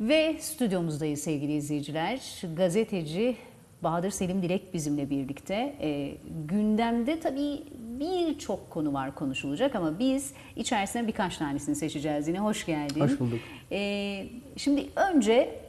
Ve stüdyomuzdayız sevgili izleyiciler. Gazeteci Bahadır Selim Dilek bizimle birlikte. E, gündemde tabii birçok konu var konuşulacak ama biz içerisinden birkaç tanesini seçeceğiz yine. Hoş geldin. Hoş bulduk. E, şimdi önce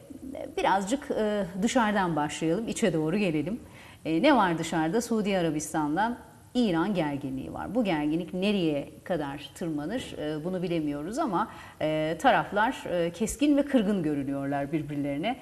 birazcık e, dışarıdan başlayalım, içe doğru gelelim. E, ne var dışarıda? Suudi Arabistan'dan İran gerginliği var. Bu gerginlik nereye kadar tırmanır e, bunu bilemiyoruz ama e, taraflar e, keskin ve kırgın görünüyorlar birbirlerine.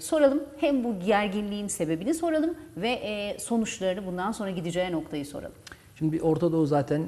Soralım hem bu gerginliğin sebebini soralım ve sonuçlarını bundan sonra gideceği noktayı soralım. Şimdi bir Orta Doğu zaten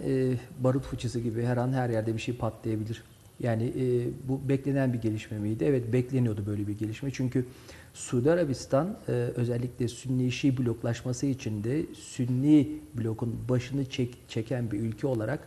barut fıçısı gibi her an her yerde bir şey patlayabilir. Yani e, bu beklenen bir gelişme miydi? Evet bekleniyordu böyle bir gelişme. Çünkü Suudi Arabistan e, özellikle Sünni Şii bloklaşması içinde Sünni blokun başını çek, çeken bir ülke olarak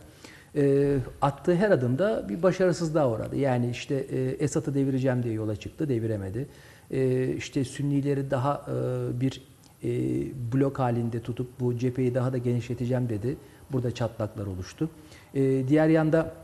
e, attığı her adımda bir başarısızlığa uğradı. Yani işte e, Esad'ı devireceğim diye yola çıktı, deviremedi. E, işte Sünnileri daha e, bir e, blok halinde tutup bu cepheyi daha da genişleteceğim dedi. Burada çatlaklar oluştu. E, diğer yanda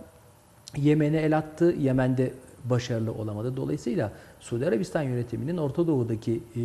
Yemen'e el attı. Yemen'de başarılı olamadı. Dolayısıyla Suudi Arabistan yönetiminin Orta Doğu'daki e,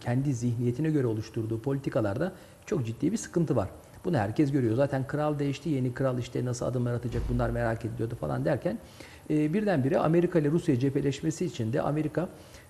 kendi zihniyetine göre oluşturduğu politikalarda çok ciddi bir sıkıntı var. Bunu herkes görüyor. Zaten kral değişti, yeni kral işte nasıl adımlar atacak bunlar merak ediliyordu falan derken e, birdenbire Amerika ile Rusya cepheleşmesi için de Amerika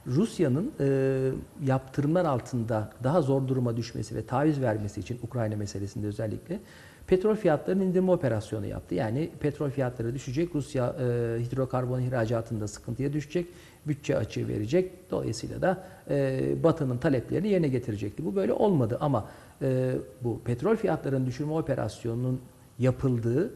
Rusya'nın e, yaptırımlar altında daha zor duruma düşmesi ve taviz vermesi için Ukrayna meselesinde özellikle petrol fiyatlarının indirme operasyonu yaptı. Yani petrol fiyatları düşecek, Rusya e, hidrokarbon ihracatında sıkıntıya düşecek, bütçe açığı verecek. Dolayısıyla da e, Batı'nın taleplerini yerine getirecekti. Bu böyle olmadı ama e, bu petrol fiyatlarının düşürme operasyonunun yapıldığı,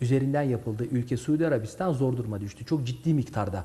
üzerinden yapıldığı ülke Suudi Arabistan zor duruma düştü. Çok ciddi miktarda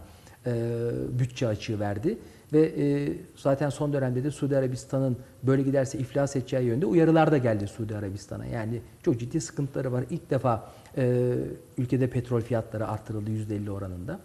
bütçe açığı verdi ve e, zaten son dönemde de Suudi Arabistan'ın böyle giderse iflas edeceği yönde uyarılar da geldi Suudi Arabistan'a. Yani çok ciddi sıkıntıları var. İlk defa e, ülkede petrol fiyatları artırıldı %50 oranında.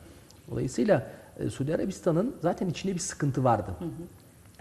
Dolayısıyla e, Suudi Arabistan'ın zaten içinde bir sıkıntı vardı. Hı hı.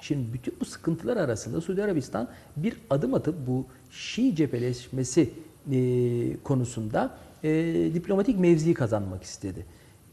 Şimdi bütün bu sıkıntılar arasında Suudi Arabistan bir adım atıp bu Şii cepheleşmesi e, konusunda e, diplomatik mevziyi kazanmak istedi.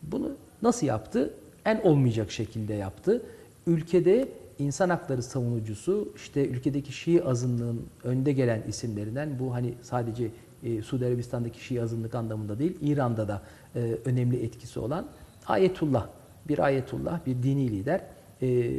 Bunu nasıl yaptı? En olmayacak şekilde yaptı. Ülkede insan hakları savunucusu, işte ülkedeki Şii azınlığın önde gelen isimlerinden bu hani sadece e, Suudi Arabistan'daki Şii azınlık anlamında değil, İran'da da e, önemli etkisi olan Ayetullah, bir Ayetullah, bir dini lider e,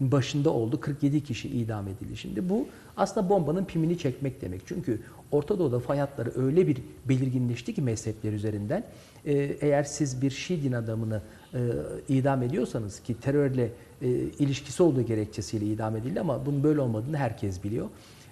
başında oldu. 47 kişi idam edildi. Şimdi bu aslında bombanın pimini çekmek demek. Çünkü Orta Doğu'da fay hatları öyle bir belirginleşti ki mezhepler üzerinden. E, eğer siz bir Şii din adamını e, idam ediyorsanız ki terörle e, ilişkisi olduğu gerekçesiyle idam edildi ama bunun böyle olmadığını herkes biliyor.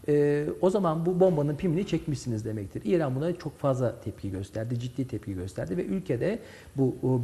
E, o zaman bu bombanın pimini çekmişsiniz demektir. İran buna çok fazla tepki gösterdi, ciddi tepki gösterdi ve ülkede bu o,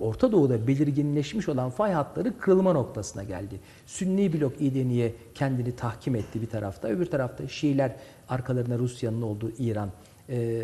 Orta Doğu'da belirginleşmiş olan fay hatları kırılma noktasına geldi. Sünni blok İdeni'ye kendini tahkim etti bir tarafta, öbür tarafta Şiiler arkalarına Rusya'nın olduğu İran e,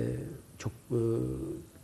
çok e,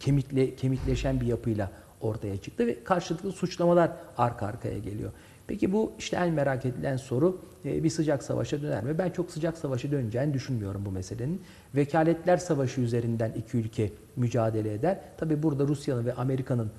kemikle kemikleşen bir yapıyla ortaya çıktı ve karşılıklı suçlamalar arka arkaya geliyor. Peki bu işte en merak edilen soru bir sıcak savaşa döner mi? Ben çok sıcak savaşa döneceğini düşünmüyorum bu meselenin. Vekaletler savaşı üzerinden iki ülke mücadele eder. Tabi burada Rusya'nın ve Amerika'nın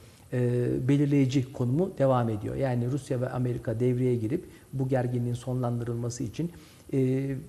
belirleyici konumu devam ediyor. Yani Rusya ve Amerika devreye girip bu gerginliğin sonlandırılması için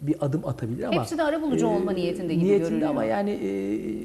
bir adım atabilir ama hepsi de arabulucu olma niyetinde gibi niyetinde görünüyor. ama yani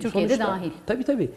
Türkiye'de sonuçta, dahil. Tabii tabii.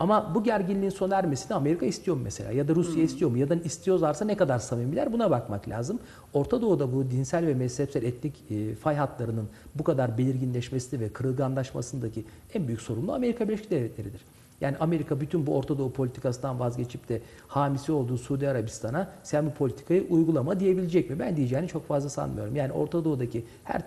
Ama bu gerginliğin sona ermesini Amerika istiyor mu mesela ya da Rusya hmm. istiyor mu ya da istiyorlarsa ne kadar samimiler buna bakmak lazım. Orta Doğu'da bu dinsel ve mezhepsel etnik e, fay hatlarının bu kadar belirginleşmesi ve kırılganlaşmasındaki en büyük sorumlu Amerika Birleşik Devletleri'dir. Yani Amerika bütün bu Orta Doğu politikasından vazgeçip de hamisi olduğu Suudi Arabistan'a sen bu politikayı uygulama diyebilecek mi? Ben diyeceğini çok fazla sanmıyorum. Yani Orta Doğu'daki her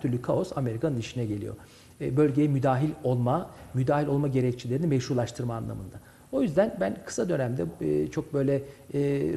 türlü kaos Amerika'nın işine geliyor. E, bölgeye müdahil olma, müdahil olma gerekçelerini meşrulaştırma anlamında. O yüzden ben kısa dönemde e, çok böyle e,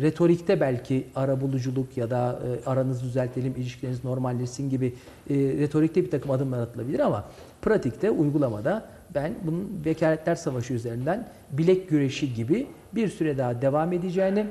retorikte belki arabuluculuk ya da aranızı düzeltelim, ilişkileriniz normalleşsin gibi retorikte bir takım adımlar atılabilir ama pratikte, uygulamada ben bunun vekaletler savaşı üzerinden bilek güreşi gibi bir süre daha devam edeceğini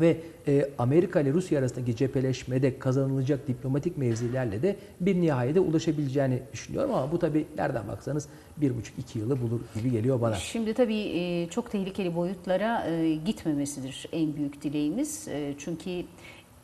Ve e, Amerika ile Rusya arasındaki cepheleşmede kazanılacak diplomatik mevzilerle de bir nihayete ulaşabileceğini düşünüyorum ama bu tabii nereden baksanız bir buçuk iki yılı bulur gibi geliyor bana. Şimdi tabii e, çok tehlikeli boyutlara e, gitmemesidir en büyük dileğimiz. E, Çünkü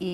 e,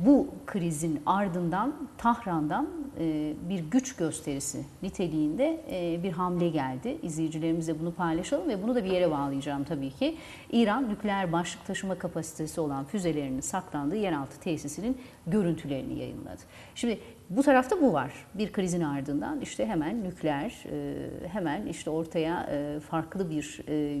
bu krizin ardından Tahran'dan e, bir güç gösterisi niteliğinde e, bir hamle geldi. İzleyicilerimizle bunu paylaşalım ve bunu da bir yere bağlayacağım tabii ki. İran nükleer başlık taşıma kapasitesi olan füzelerinin saklandığı yeraltı tesisinin görüntülerini yayınladı. Şimdi bu tarafta bu var. Bir krizin ardından işte hemen nükleer, e, hemen işte ortaya e, farklı bir e,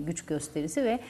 güç gösterisi ve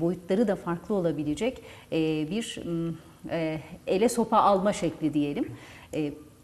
boyutları da farklı olabilecek bir m, e, ele sopa alma şekli diyelim.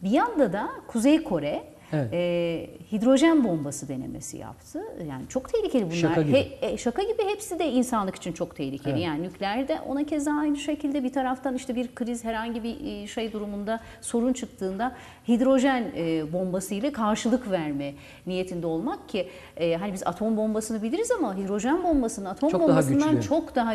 Bir yanda da Kuzey Kore Evet. e, hidrojen bombası denemesi yaptı. Yani çok tehlikeli bunlar. Şaka gibi. He- e, şaka gibi hepsi de insanlık için çok tehlikeli. Evet. Yani nükleer de ona keza aynı şekilde bir taraftan işte bir kriz herhangi bir e, şey durumunda sorun çıktığında hidrojen e, bombası ile karşılık verme niyetinde olmak ki e, hani biz atom bombasını biliriz ama hidrojen bombasının atom Çok daha bombasından güçlü. çok daha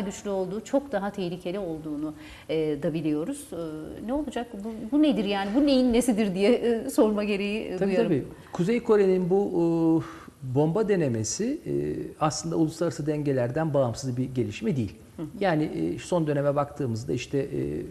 güçlü olduğu, çok daha tehlikeli olduğunu e, da biliyoruz. E, ne olacak? Bu, bu nedir yani? Bu neyin nesidir diye e, sorma gereği e, Tabii duyuyorum. tabii. Kuzey Kore'nin bu e, bomba denemesi e, aslında uluslararası dengelerden bağımsız bir gelişme değil. Yani e, son döneme baktığımızda işte e,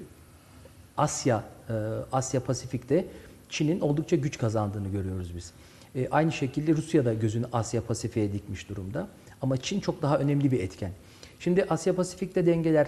Asya, e, Asya Pasifik'te Çin'in oldukça güç kazandığını görüyoruz biz. E, aynı şekilde Rusya da gözünü Asya Pasifik'e dikmiş durumda. Ama Çin çok daha önemli bir etken. Şimdi Asya Pasifik'te dengeler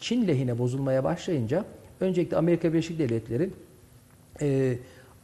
Çin lehine bozulmaya başlayınca öncelikle Amerika Birleşik Devletleri e,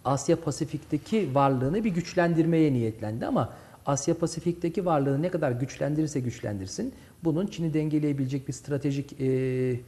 Asya Pasifik'teki varlığını bir güçlendirmeye niyetlendi ama Asya Pasifik'teki varlığını ne kadar güçlendirirse güçlendirsin bunun Çin'i dengeleyebilecek bir stratejik e,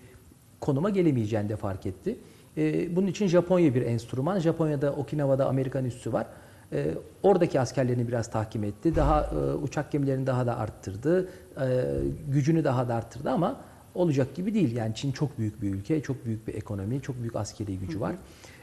konuma gelemeyeceğini de fark etti. E, bunun için Japonya bir enstrüman. Japonya'da Okinawa'da Amerikan üssü var. E, oradaki askerlerini biraz tahkim etti. Daha e, uçak gemilerini daha da arttırdı. E, gücünü daha da arttırdı ama olacak gibi değil. Yani Çin çok büyük bir ülke, çok büyük bir ekonomi, çok büyük askeri gücü var.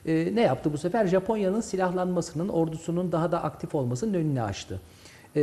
E, ne yaptı bu sefer? Japonya'nın silahlanmasının, ordusunun daha da aktif olmasının önünü açtı. E,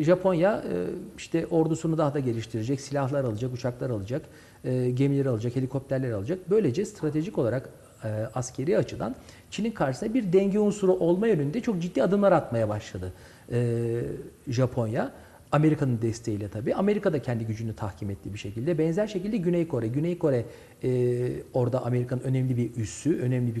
Japonya e, işte ordusunu daha da geliştirecek, silahlar alacak, uçaklar alacak, e, gemileri alacak, helikopterler alacak. Böylece stratejik olarak e, askeri açıdan Çin'in karşısında bir denge unsuru olma yönünde çok ciddi adımlar atmaya başladı e, Japonya. Amerika'nın desteğiyle tabii. Amerika da kendi gücünü tahkim ettiği bir şekilde. Benzer şekilde Güney Kore. Güney Kore e, orada Amerika'nın önemli bir üssü, önemli bir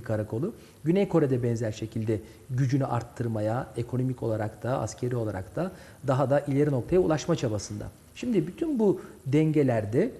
karakolu. Güney Kore de benzer şekilde gücünü arttırmaya, ekonomik olarak da, askeri olarak da daha da ileri noktaya ulaşma çabasında. Şimdi bütün bu dengelerde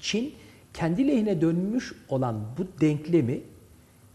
Çin kendi lehine dönmüş olan bu denklemi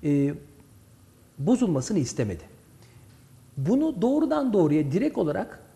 e, bozulmasını istemedi. Bunu doğrudan doğruya direkt olarak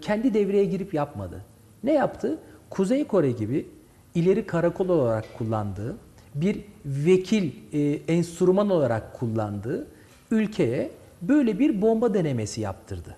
kendi devreye girip yapmadı. Ne yaptı? Kuzey Kore gibi ileri karakol olarak kullandığı, bir vekil, e, enstrüman olarak kullandığı ülkeye böyle bir bomba denemesi yaptırdı.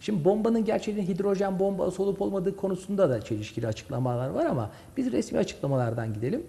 Şimdi bombanın gerçekten hidrojen bombası olup olmadığı konusunda da çelişkili açıklamalar var ama biz resmi açıklamalardan gidelim.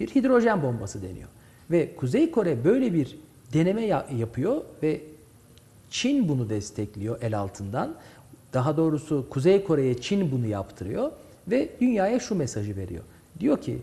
Bir hidrojen bombası deniyor. Ve Kuzey Kore böyle bir deneme ya- yapıyor ve Çin bunu destekliyor el altından. Daha doğrusu Kuzey Kore'ye Çin bunu yaptırıyor ve dünyaya şu mesajı veriyor. Diyor ki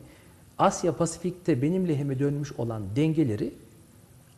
Asya Pasifik'te benim lehime dönmüş olan dengeleri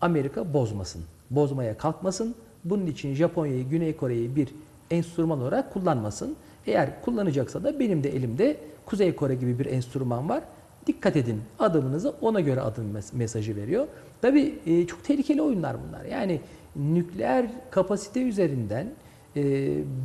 Amerika bozmasın, bozmaya kalkmasın. Bunun için Japonya'yı, Güney Kore'yi bir enstrüman olarak kullanmasın. Eğer kullanacaksa da benim de elimde Kuzey Kore gibi bir enstrüman var. Dikkat edin adımınızı ona göre adım mes- mesajı veriyor. Tabii e, çok tehlikeli oyunlar bunlar. Yani nükleer kapasite üzerinden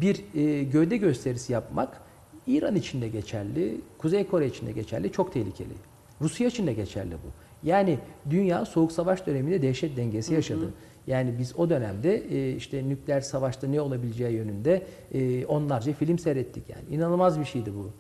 bir e, gövde gösterisi yapmak İran için de geçerli, Kuzey Kore için de geçerli, çok tehlikeli. Rusya için de geçerli bu. Yani dünya soğuk savaş döneminde dehşet dengesi yaşadı. Yani biz o dönemde e, işte nükleer savaşta ne olabileceği yönünde e, onlarca film seyrettik yani. İnanılmaz bir şeydi bu.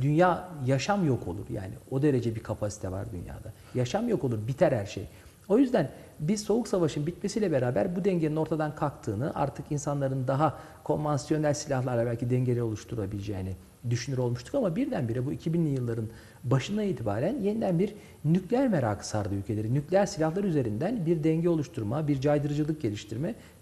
Dünya yaşam yok olur yani. O derece bir kapasite var dünyada. Yaşam yok olur, biter her şey. O yüzden biz Soğuk Savaş'ın bitmesiyle beraber bu dengenin ortadan kalktığını, artık insanların daha konvansiyonel silahlarla belki dengeleri oluşturabileceğini düşünür olmuştuk ama birdenbire bu 2000'li yılların başından itibaren yeniden bir nükleer merakı sardı ülkeleri. Nükleer silahlar üzerinden bir denge oluşturma, bir caydırıcılık geliştirme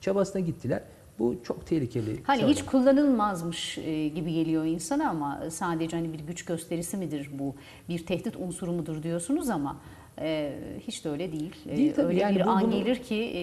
çabasına gittiler. Bu çok tehlikeli. Hani Sevil hiç kullanılmazmış e, gibi geliyor insana ama sadece hani bir güç gösterisi midir bu? Bir tehdit unsuru mudur diyorsunuz ama e, hiç de öyle değil. E, Değil tabii, öyle yani bir bu- an bunu- gelir ki e,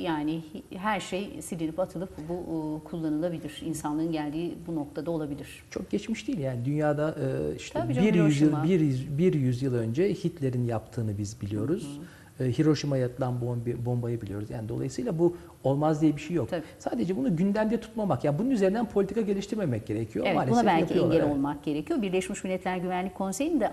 yani her şey silinip atılıp bu e, kullanılabilir. İnsanlığın geldiği bu noktada olabilir. Çok geçmiş değil yani dünyada e, işte Tabii canım, bir yüzyıl bir, bir yüzyıl önce Hitler'in yaptığını biz biliyoruz. E, Hiroşima'ya atılan bombi- bombayı biliyoruz. Yani dolayısıyla bu olmaz diye bir şey yok. Tabii. Sadece bunu gündemde tutmamak. Ya bunun üzerinden politika geliştirmemek gerekiyor. Evet, Maalesef buna belki engel evet. olmak gerekiyor. Birleşmiş Milletler Güvenlik Konseyi'nin de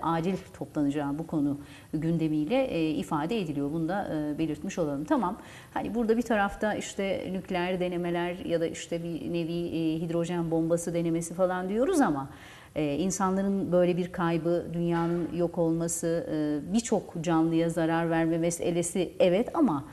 acil toplanacağı bu konu gündemiyle e, ifade ediliyor. Bunu da e, belirtmiş olalım. Tamam. Hani burada bir tarafta işte nükleer denemeler ya da işte bir nevi e, hidrojen bombası denemesi falan diyoruz ama e, insanların böyle bir kaybı, dünyanın yok olması, e, birçok canlıya zarar verme meselesi evet ama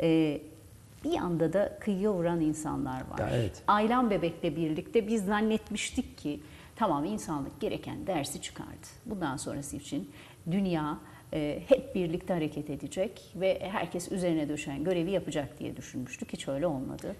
e, bir yanda da kıyıya vuran insanlar var. Ya evet. Aylan Bebek'le birlikte biz zannetmiştik ki tamam insanlık gereken dersi çıkardı. Bundan sonrası için dünya e, hep birlikte hareket edecek ve herkes üzerine düşen görevi yapacak diye düşünmüştük. Hiç öyle olmadı.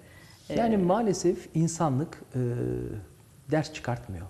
Yani maalesef insanlık e, ders çıkartmıyor.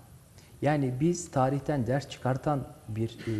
Yani biz tarihten ders çıkartan bir e,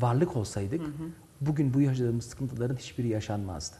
varlık olsaydık bugün bu yaşadığımız sıkıntıların hiçbiri yaşanmazdı.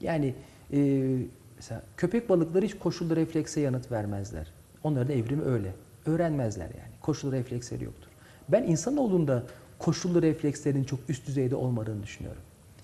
Yani e, mesela köpek balıkları hiç koşullu reflekse yanıt vermezler. Onların evrimi öyle. Öğrenmezler yani. Koşullu refleksleri yoktur. Ben insanoğlunda koşullu reflekslerin çok üst düzeyde olmadığını düşünüyorum.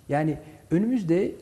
Yani önümüzde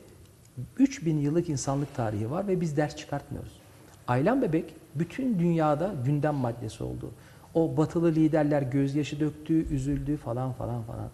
3000 yıllık insanlık tarihi var ve biz ders çıkartmıyoruz. Aylan bebek bütün dünyada gündem maddesi oldu. O batılı liderler gözyaşı döktü, üzüldü falan falan falan.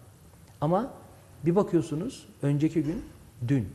Ama bir bakıyorsunuz önceki gün, dün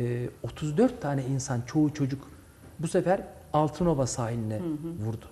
e, 34 tane insan, çoğu çocuk bu sefer Altınova sahiline vurdu.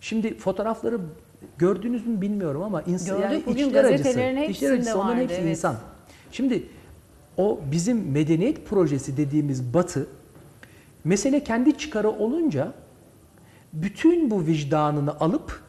Şimdi fotoğrafları gördünüz mü bilmiyorum ama insan Gördük, bugün içler acısı. hepsinde acısı, onların vardı, hepsi evet. insan. Şimdi o bizim medeniyet projesi dediğimiz batı mesele kendi çıkarı olunca bütün bu vicdanını alıp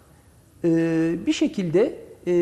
e, bir şekilde e,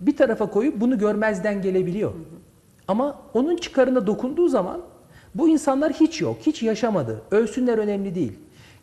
bir tarafa koyup bunu görmezden gelebiliyor. Ama onun çıkarına dokunduğu zaman bu insanlar hiç yok, hiç yaşamadı. Ölsünler önemli değil.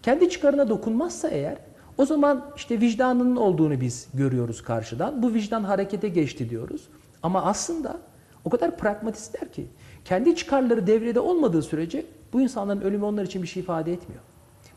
Kendi çıkarına dokunmazsa eğer o zaman işte vicdanının olduğunu biz görüyoruz karşıdan. Bu vicdan harekete geçti diyoruz. Ama aslında o kadar pragmatistler ki kendi çıkarları devrede olmadığı sürece bu insanların ölümü onlar için bir şey ifade etmiyor.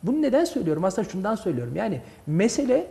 Bunu neden söylüyorum? Aslında şundan söylüyorum. Yani mesele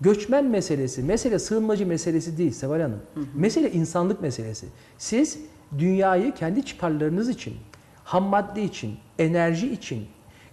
göçmen meselesi, mesele sığınmacı meselesi değil Seval Hanım. Mesele insanlık meselesi. Siz dünyayı kendi çıkarlarınız için, ham madde için, enerji için,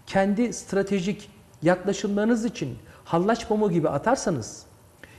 kendi stratejik yaklaşımlarınız için hallaç pamuğu gibi atarsanız,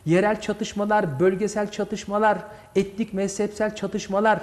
yerel çatışmalar, bölgesel çatışmalar, etnik mezhepsel çatışmalar,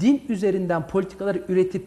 din üzerinden politikalar üretip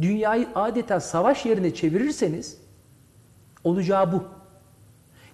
dünyayı adeta savaş yerine çevirirseniz olacağı bu.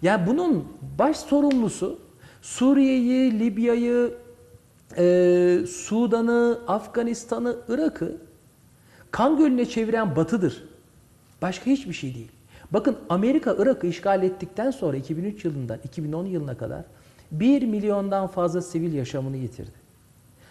Yani bunun baş sorumlusu Suriye'yi, Libya'yı, e, Sudan'ı, Afganistan'ı, Irak'ı kan gölüne çeviren batıdır. Başka hiçbir şey değil. Bakın Amerika Irak'ı işgal ettikten sonra 2003 yılından 2010 yılına kadar 1 milyondan fazla sivil yaşamını yitirdi.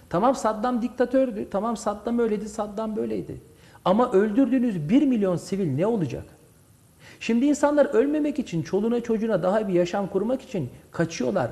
Tamam Saddam diktatördü, tamam Saddam öyleydi, Saddam böyleydi. Ama öldürdüğünüz 1 milyon sivil ne olacak? Şimdi insanlar ölmemek için, çoluğuna çocuğuna daha bir yaşam kurmak için kaçıyorlar.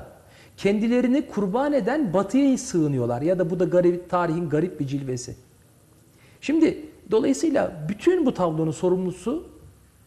Kendilerini kurban eden batıya sığınıyorlar ya da bu da garip, tarihin garip bir cilvesi. Şimdi dolayısıyla bütün bu tablonun sorumlusu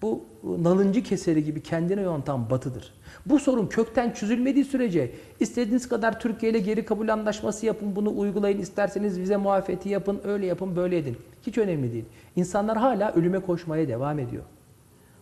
bu nalıncı keseri gibi kendine yontan batıdır. Bu sorun kökten çözülmediği sürece istediğiniz kadar Türkiye ile geri kabul anlaşması yapın, bunu uygulayın, isterseniz vize muafiyeti yapın, öyle yapın, böyle edin. Hiç önemli değil. İnsanlar hala ölüme koşmaya devam ediyor.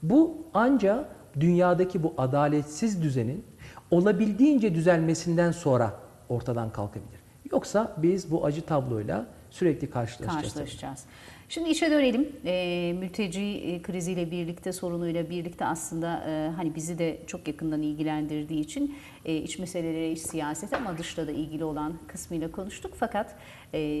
Bu ancak dünyadaki bu adaletsiz düzenin olabildiğince düzelmesinden sonra ortadan kalkabilir. Yoksa biz bu acı tabloyla sürekli karşılaşacağız. karşılaşacağız. Şimdi işe dönelim. E, mülteci kriziyle birlikte, sorunuyla birlikte aslında e, hani bizi de çok yakından ilgilendirdiği için e, iç meselelere, iç siyaset ama dışla da ilgili olan kısmıyla konuştuk. Fakat e,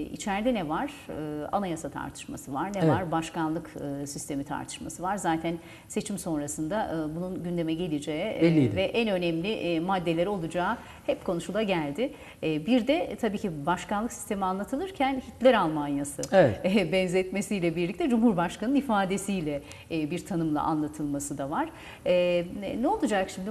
içeride ne var? E, anayasa tartışması var. Ne Evet. var? Başkanlık e, sistemi tartışması var. Zaten seçim sonrasında e, bunun gündeme geleceği e, ve en önemli e, maddeleri olacağı hep konuşula geldi. E, bir de tabii ki başkanlık sistemi anlatılırken Hitler Almanyası Evet. e, benzetmesi edilmesiyle birlikte Cumhurbaşkanı'nın ifadesiyle e, bir tanımla anlatılması da var. E, ne olacak şimdi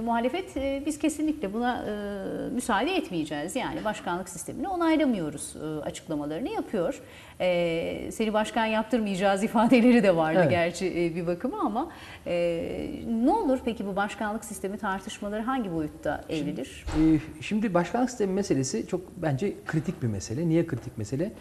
muhalefet? E, biz kesinlikle buna e, müsaade etmeyeceğiz. Yani başkanlık sistemini onaylamıyoruz e, açıklamalarını yapıyor. E, seni başkan yaptırmayacağız ifadeleri de vardı Evet. gerçi e, bir bakıma ama e, ne olur peki bu başkanlık sistemi tartışmaları hangi boyutta evrilir? Ee, Şimdi başkanlık sistemi meselesi çok bence kritik bir mesele. Niye kritik mesele?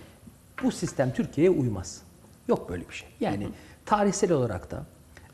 Bu sistem Türkiye'ye uymaz. Yok böyle bir şey. Yani tarihsel olarak da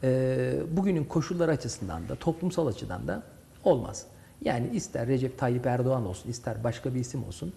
e, bugünün koşulları açısından da toplumsal açıdan da olmaz. Yani ister Recep Tayyip Erdoğan olsun, ister başka bir isim olsun.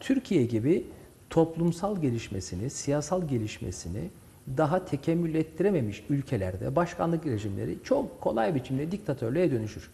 Türkiye gibi toplumsal gelişmesini, siyasal gelişmesini daha tekemmül ettirememiş ülkelerde başkanlık rejimleri çok kolay biçimde diktatörlüğe dönüşür.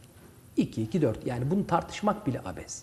2-2-4 yani bunu tartışmak bile abes.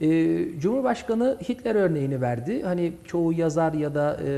Ee, Cumhurbaşkanı Hitler örneğini verdi. Hani çoğu yazar ya da e,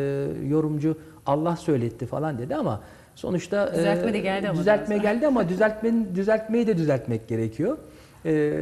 yorumcu Allah söyletti falan dedi ama sonuçta e, Düzeltme de geldi ama düzeltme sonra. geldi ama düzeltmenin düzeltmeyi de düzeltmek gerekiyor. Ee,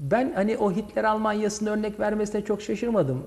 ben hani o Hitler Almanya'sını örnek vermesine çok şaşırmadım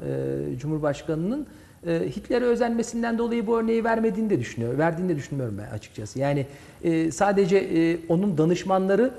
e, Cumhurbaşkanının. E, Hitler'e özenmesinden dolayı bu örneği vermediğini de düşünüyorum. Verdiğini de düşünmüyorum ben açıkçası. Yani e, sadece e, onun danışmanları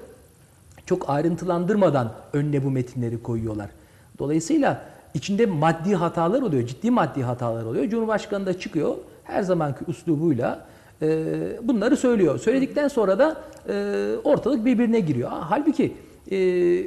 çok ayrıntılandırmadan önüne bu metinleri koyuyorlar. Dolayısıyla içinde maddi hatalar oluyor, ciddi maddi hatalar oluyor. Cumhurbaşkanı da çıkıyor her zamanki üslubuyla e, bunları söylüyor. Söyledikten sonra da e, ortalık birbirine giriyor. Ha, Halbuki e,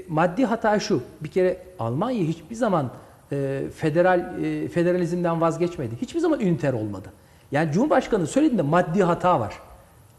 maddi hata şu, bir kere Almanya hiçbir zaman e, federal e, federalizmden vazgeçmedi. Hiçbir zaman üniter olmadı. Yani Cumhurbaşkanı söylediğinde maddi hata var.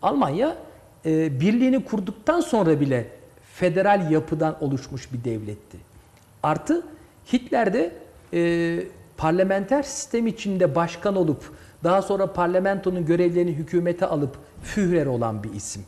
Almanya e, birliğini kurduktan sonra bile federal yapıdan oluşmuş bir devletti. Artı Hitler de e, parlamenter sistem içinde başkan olup daha sonra parlamentonun görevlerini hükümete alıp Führer olan bir isim.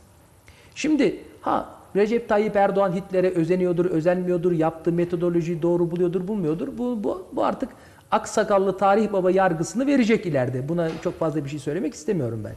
Şimdi ha Recep Tayyip Erdoğan Hitler'e özeniyordur, özenmiyordur, yaptığı metodolojiyi doğru buluyordur, bulmuyordur. Bu, bu, bu artık aksakallı tarih baba yargısını verecek ileride. Buna çok fazla bir şey söylemek istemiyorum ben.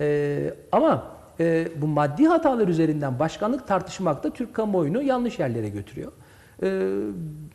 Ee, ama e, bu maddi hatalar üzerinden başkanlık tartışmak da Türk kamuoyunu yanlış yerlere götürüyor. Ee,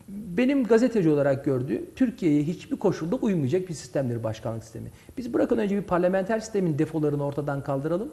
benim gazeteci olarak gördüğüm Türkiye'ye hiçbir koşulda uymayacak bir sistemdir başkanlık sistemi. Biz bırakın önce bir parlamenter sistemin defolarını ortadan kaldıralım.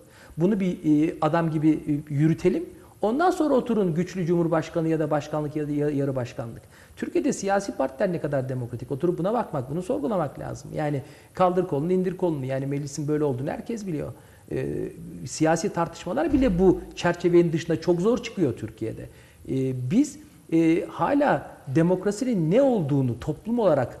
Bunu bir e, adam gibi e, yürütelim. Ondan sonra oturun güçlü cumhurbaşkanı ya da başkanlık ya da ya- yarı başkanlık. Türkiye'de siyasi partiler ne kadar demokratik? Oturup buna bakmak, bunu sorgulamak lazım. Yani kaldır kolunu, indir kolunu. Yani meclisin böyle olduğunu herkes biliyor. Ee, siyasi tartışmalar bile bu çerçevenin dışında çok zor çıkıyor Türkiye'de. Ee, biz e, hala demokrasinin ne olduğunu toplum olarak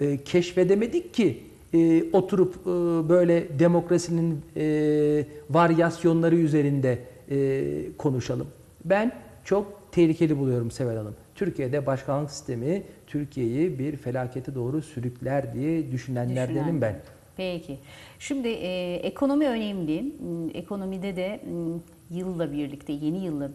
e, keşfedemedik ki e, oturup e, böyle demokrasinin e, varyasyonları üzerinde e, konuşalım. Ben çok tehlikeli buluyorum Sevel Hanım. Türkiye'de başkanlık sistemi Türkiye'yi bir felakete doğru sürükler diye düşünenlerdenim Düşünen. ben. Peki. Şimdi e, ekonomi önemli. Hmm, Ekonomide de hmm, yılla birlikte, yeni yılla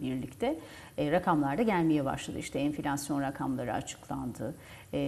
birlikte e, rakamlar da gelmeye başladı. İşte enflasyon rakamları açıklandı. E,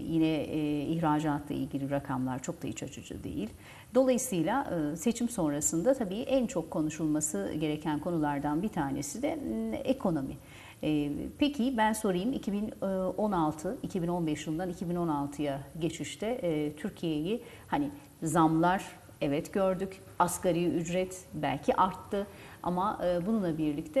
yine e, ihracatla ilgili rakamlar çok da iç açıcı değil. Dolayısıyla e, seçim sonrasında tabii en çok konuşulması gereken konulardan bir tanesi de hmm, ekonomi. Ee, Peki ben sorayım 2016, 2015 yılından 2016'ya geçişte e, Türkiye'yi hani zamlar evet gördük, asgari ücret belki arttı ama e, bununla birlikte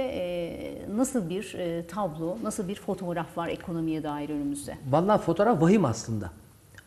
e, nasıl bir e, tablo, nasıl bir fotoğraf var ekonomiye dair önümüzde? Vallahi fotoğraf vahim aslında.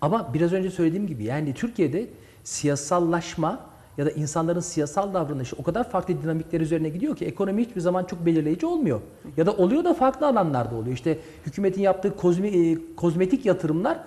Ama biraz önce söylediğim gibi yani Türkiye'de siyasallaşma ya da insanların siyasal davranışı o kadar farklı dinamikler üzerine gidiyor ki ekonomi hiçbir zaman çok belirleyici olmuyor. Ya da oluyor da farklı alanlarda oluyor. İşte hükümetin yaptığı kozmi, e, kozmetik yatırımlar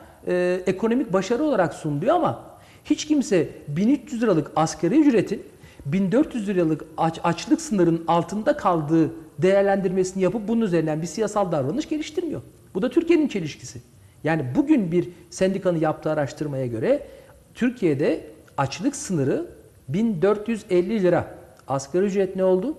ekonomik başarı olarak sunuluyor ama hiç kimse 1300 liralık asgari ücretin 1400 liralık aç, açlık sınırının altında kaldığı değerlendirmesini yapıp bunun üzerinden bir siyasal davranış geliştirmiyor. Bu da Türkiye'nin çelişkisi. Yani bugün bir sendikanın yaptığı araştırmaya göre Türkiye'de açlık sınırı 1450 lira. Asgari ücret ne oldu?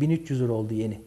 1300 lira oldu yeni.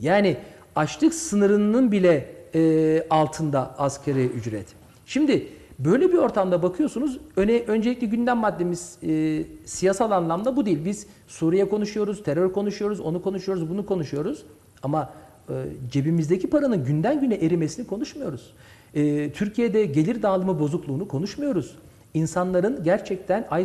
Yani açlık sınırının bile e, altında asgari ücret. Şimdi böyle bir ortamda bakıyorsunuz öne, öncelikli gündem maddemiz e, siyasal anlamda bu değil. Biz Suriye konuşuyoruz, terör konuşuyoruz, onu konuşuyoruz, bunu konuşuyoruz. Ama e, cebimizdeki paranın günden güne erimesini konuşmuyoruz. E, Türkiye'de gelir dağılımı bozukluğunu konuşmuyoruz. insanların gerçekten ay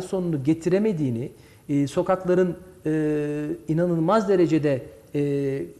sonunu getiremediğini, e, sokakların e, inanılmaz derecede e,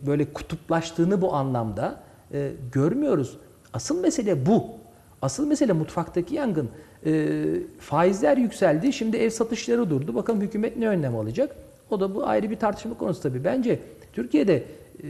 böyle kutuplaştığını bu anlamda e, görmüyoruz. Asıl mesele bu. Asıl mesele mutfaktaki yangın. E, faizler yükseldi, şimdi ev satışları durdu. Bakalım hükümet ne önlem alacak? O da bu ayrı bir tartışma konusu tabii. Bence Türkiye'de e,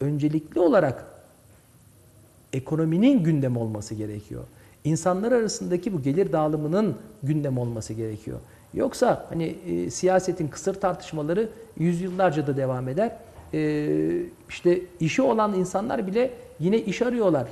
öncelikli olarak ekonominin gündem olması gerekiyor. İnsanlar arasındaki bu gelir dağılımının gündem olması gerekiyor. Yoksa hani e, siyasetin kısır tartışmaları yüzyıllarca da devam eder. E, işte işi olan insanlar bile yine iş arıyorlar.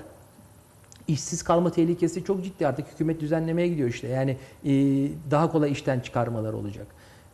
İşsiz kalma tehlikesi çok ciddi artık hükümet düzenlemeye gidiyor işte. Yani e, daha kolay işten çıkarmalar olacak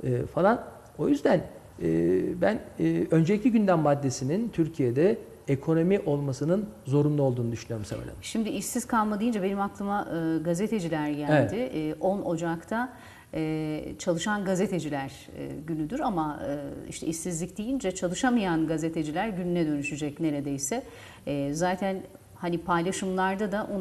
e, falan. O yüzden e, ben e, önceki gündem maddesinin Türkiye'de ekonomi olmasının zorunlu olduğunu düşünüyorum Seval Hanım. Şimdi işsiz kalma deyince benim aklıma e, gazeteciler geldi. E, 10 Ocak'ta e, çalışan gazeteciler e, günüdür ama e, işte işsizlik deyince çalışamayan gazeteciler gününe dönüşecek neredeyse. E, zaten hani paylaşımlarda da 10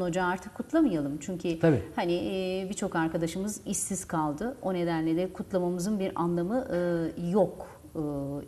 Ocağı artık kutlamayalım. Çünkü Tabii. hani e, birçok arkadaşımız işsiz kaldı. O nedenle de kutlamamızın bir anlamı e, yok e,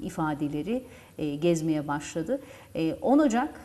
ifadeleri e, gezmeye başladı. E, 10 Ocak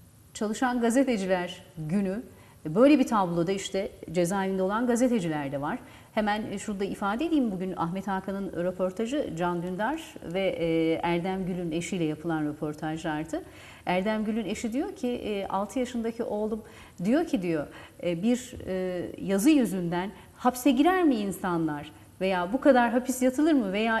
Çalışan Gazeteciler Günü. Böyle bir tabloda işte cezaevinde olan gazeteciler de var. Hemen şurada ifade edeyim bugün Ahmet Hakan'ın röportajı Can Dündar ve e, Erdem Gül'ün eşiyle yapılan röportajlardı. Erdem Gül'ün eşi diyor ki e, 6 yaşındaki oğlum diyor ki diyor e, bir e, yazı yüzünden hapse girer mi insanlar? veya bu kadar hapis yatılır mı veya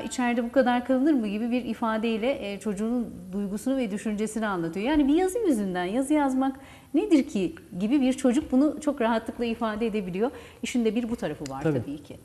içeride bu kadar kalınır mı gibi bir ifadeyle e, çocuğunun duygusunu ve düşüncesini anlatıyor. Yani bir yazı yüzünden yazı yazmak nedir ki gibi bir çocuk bunu çok rahatlıkla ifade edebiliyor. İşin de bir bu tarafı var Tabii. tabii, ki.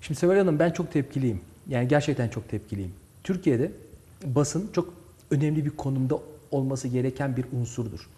Şimdi Seval Hanım ben çok tepkiliyim. Yani gerçekten çok tepkiliyim. Türkiye'de basın çok önemli bir konumda olması gereken bir unsurdur.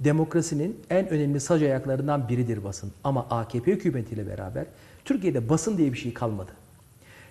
Demokrasinin en önemli sac ayaklarından biridir basın. Ama AKP hükümetiyle beraber Türkiye'de basın diye bir şey kalmadı.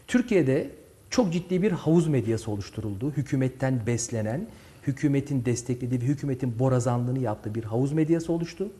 Türkiye'de çok ciddi bir havuz medyası oluşturuldu. Hükümetten beslenen, hükümetin desteklediği ve hükümetin borazanlığını yaptığı bir havuz medyası oluştu.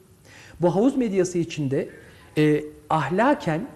Bu havuz medyası içinde e, ahlaken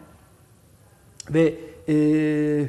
ve e,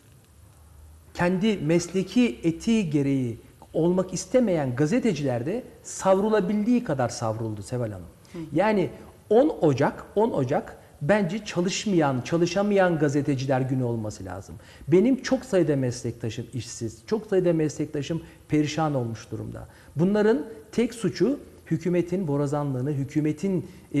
kendi mesleki etiği gereği olmak istemeyen gazeteciler de savrulabildiği kadar savruldu Seval Hanım. Yani 10 Ocak, 10 Ocak bence çalışmayan, çalışamayan gazeteciler günü olması lazım. Benim çok sayıda meslektaşım işsiz, çok sayıda meslektaşım perişan olmuş durumda. Bunların tek suçu hükümetin borazanlığını, hükümetin e,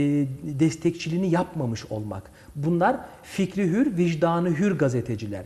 destekçiliğini yapmamış olmak. Bunlar fikri hür, vicdanı hür gazeteciler.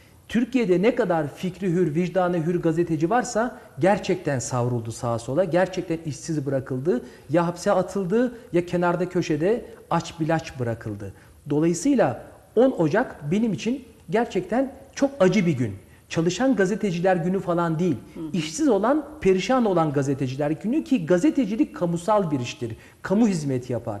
Türkiye'de ne kadar fikri hür, vicdanı hür gazeteci varsa gerçekten savruldu sağa sola, gerçekten işsiz bırakıldı, ya hapse atıldı ya kenarda köşede aç bilaç bırakıldı. Dolayısıyla 10 Ocak benim için gerçekten çok acı bir gün. Çalışan gazeteciler günü falan değil. İşsiz olan, perişan olan gazeteciler günü ki gazetecilik kamusal bir iştir. Kamu hizmeti yapar.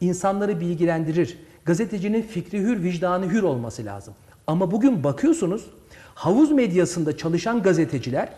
İnsanları bilgilendirir. Gazetecinin fikri hür, vicdanı hür olması lazım. Ama bugün bakıyorsunuz havuz medyasında çalışan gazeteciler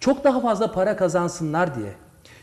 çok daha fazla para kazansınlar diye,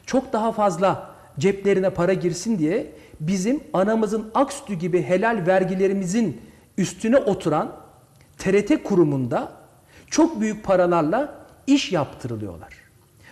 çok daha fazla ceplerine para girsin diye bizim anamızın ak sütü gibi helal vergilerimizin üstüne oturan TRT kurumunda çok büyük paralarla iş yaptırılıyorlar.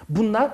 Bunlar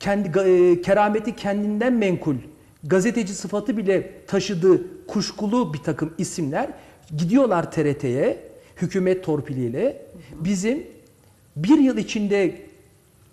kendi e, kerameti kendinden menkul gazeteci sıfatı bile taşıdığı kuşkulu bir takım isimler gidiyorlar TRT'ye hükümet torpiliyle bizim bir yıl içinde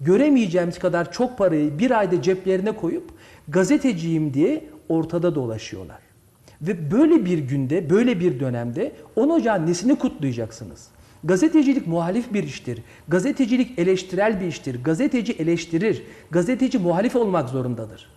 göremeyeceğimiz kadar çok parayı bir ayda ceplerine koyup gazeteciyim diye ortada dolaşıyorlar. Ve böyle bir günde, böyle bir dönemde 10 Ocağın nesini kutlayacaksınız? Gazetecilik muhalif bir iştir. Gazetecilik eleştirel bir iştir. Gazeteci eleştirir. Gazeteci muhalif olmak zorundadır.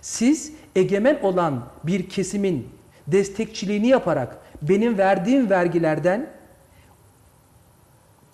Siz egemen olan bir kesimin destekçiliğini yaparak benim verdiğim vergilerden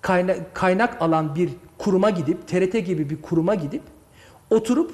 kaynak, kaynak alan bir kuruma gidip, TRT gibi bir kuruma gidip oturup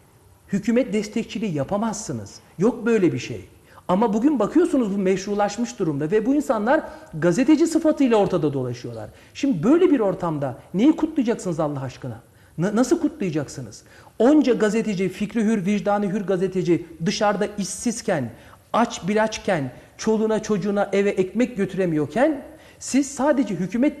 hükümet destekçiliği yapamazsınız. Yok böyle bir şey. Ama bugün bakıyorsunuz bu meşrulaşmış durumda ve bu insanlar gazeteci sıfatıyla ortada dolaşıyorlar. Şimdi böyle bir ortamda neyi kutlayacaksınız Allah aşkına? Na- nasıl kutlayacaksınız? Onca gazeteci, fikri hür, vicdanı hür gazeteci dışarıda işsizken, aç bilaçken, çoluğuna çocuğuna eve ekmek götüremiyorken siz sadece hükümet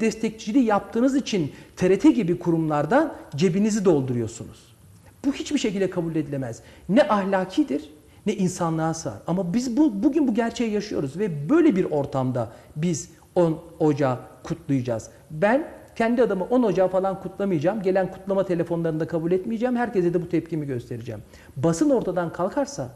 destekçiliği yaptığınız için TRT gibi kurumlardan cebinizi dolduruyorsunuz. Bu hiçbir şekilde kabul edilemez. Ne ahlakidir ne insanlığa sığar. Ama biz bu, bugün bu gerçeği yaşıyoruz ve böyle bir ortamda biz 10 Ocağı kutlayacağız. Ben kendi adıma 10 Ocağı falan kutlamayacağım. Gelen kutlama telefonlarını da kabul etmeyeceğim. Herkese de bu tepkimi göstereceğim. Basın ortadan kalkarsa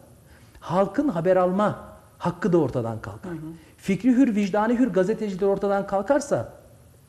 halkın haber alma hakkı da ortadan kalkar. Fikri hür, vicdanı hür gazeteciler ortadan kalkarsa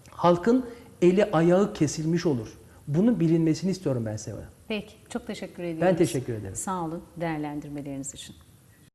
halkın eli ayağı kesilmiş olur. Bunun bilinmesini istiyorum ben Seva. Peki çok teşekkür ediyorum. Ben teşekkür ederim. Sağ olun değerlendirmeleriniz için.